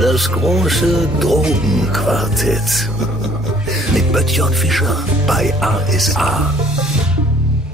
Das große Drogenquartett. Mit Böttcher Fischer bei ASA.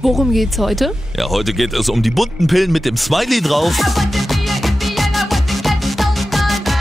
Worum geht's heute? Ja, heute geht es um die bunten Pillen mit dem Smiley drauf.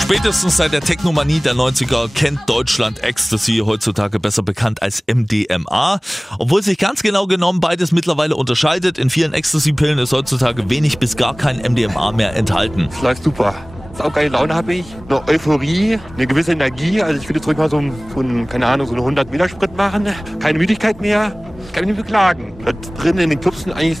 Spätestens seit der Technomanie der 90er kennt Deutschland Ecstasy, heutzutage besser bekannt als MDMA. Obwohl sich ganz genau genommen beides mittlerweile unterscheidet. In vielen Ecstasy-Pillen ist heutzutage wenig bis gar kein MDMA mehr enthalten. Läuft super. Saugeile Laune habe ich, eine Euphorie, eine gewisse Energie. Also ich würde zurück mal so, so einen, keine Ahnung, so einen 100 Meter Sprit machen. Keine Müdigkeit mehr. Ich kann mich nicht beklagen. Da drinnen in den Clubs sind eigentlich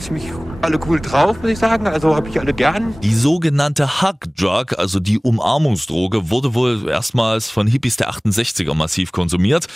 ziemlich alle cool drauf, muss ich sagen. Also habe ich alle gern. Die sogenannte Hug Drug, also die Umarmungsdroge, wurde wohl erstmals von Hippies der 68er massiv konsumiert.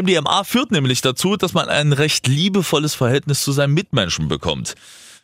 MDMA führt nämlich dazu, dass man ein recht liebevolles Verhältnis zu seinen Mitmenschen bekommt.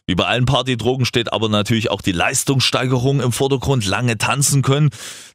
Wie bei allen Partydrogen steht aber natürlich auch die Leistungssteigerung im Vordergrund, lange tanzen können.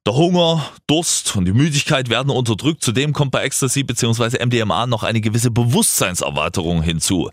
Der Hunger, Durst und die Müdigkeit werden unterdrückt. Zudem kommt bei Ecstasy bzw. MDMA noch eine gewisse Bewusstseinserweiterung hinzu.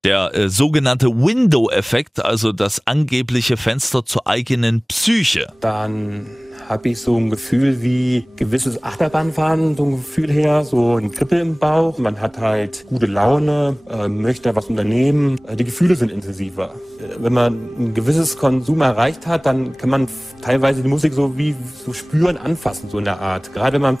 Der äh, sogenannte Window-Effekt, also das angebliche Fenster zur eigenen Psyche. Dann habe ich so ein Gefühl wie gewisses Achterbahnfahren, so ein Gefühl her, so ein Kribbel im Bauch. Man hat halt gute Laune, äh, möchte was unternehmen. Äh, die Gefühle sind intensiver. Äh, wenn man ein gewisses Konsum erreicht hat, dann kann man teilweise die Musik so wie so spüren, anfassen, so in der Art. Gerade wenn man am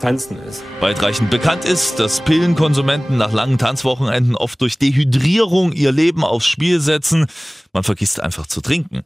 Tanzen ist. Weitreichend bekannt ist, dass Pillenkonsumenten nach langen Tanzwochenenden oft durch Dehydrierung ihr Leben aufs Spiel setzen. Man vergisst einfach zu trinken.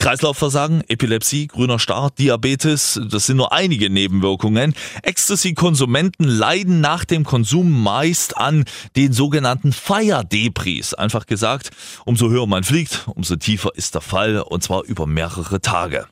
Kreislaufversagen, Epilepsie, grüner Star, Diabetes, das sind nur einige Nebenwirkungen. Ecstasy-Konsumenten leiden nach dem Konsum meist an den sogenannten Feierdepris. Einfach gesagt, umso höher man fliegt, umso tiefer ist der Fall und zwar über mehrere Tage.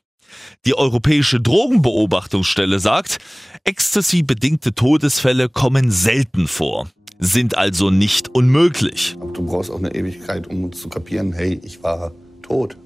Die Europäische Drogenbeobachtungsstelle sagt, Ecstasy-bedingte Todesfälle kommen selten vor, sind also nicht unmöglich. Du brauchst auch eine Ewigkeit, um zu kapieren, hey, ich war tot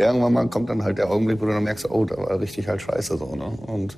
irgendwann mal kommt dann halt der Augenblick, wo du dann merkst, oh, da war richtig halt scheiße so. Ne? Und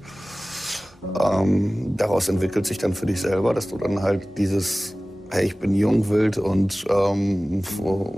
ähm, daraus entwickelt sich dann für dich selber, dass du dann halt dieses, hey, ich bin jung, wild und ähm,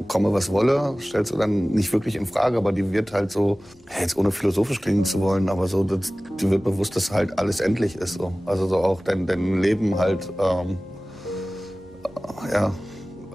komme was wolle, stellst du dann nicht wirklich in Frage, aber die wird halt so, hey, jetzt ohne philosophisch klingen zu wollen, aber so, das, die wird bewusst, dass halt alles endlich ist. So. Also so auch dein, dein Leben halt, ähm, ja,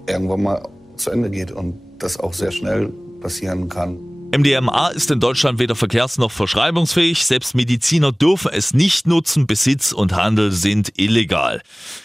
irgendwann mal zu Ende geht und das auch sehr schnell passieren kann. MDMA ist in Deutschland weder verkehrs- noch verschreibungsfähig. Selbst Mediziner dürfen es nicht nutzen. Besitz und Handel sind illegal.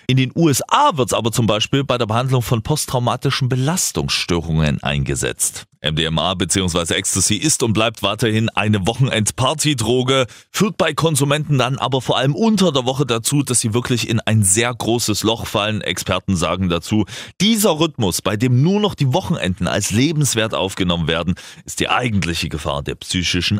In den USA wird es aber zum Beispiel bei der Behandlung von posttraumatischen Belastungsstörungen eingesetzt. MDMA bzw. Ecstasy ist und bleibt weiterhin eine Wochenend-Party-Droge, führt bei Konsumenten dann aber vor allem unter der Woche dazu, dass sie wirklich in ein sehr großes Loch fallen. Experten sagen dazu, dieser Rhythmus, bei dem nur noch die Wochenenden als lebenswert aufgenommen werden, ist die eigentliche Gefahr der psychischen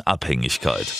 Abhängigkeit.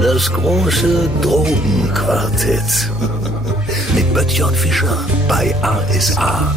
Das große Drogenquartett mit Böttcher Fischer bei ASA.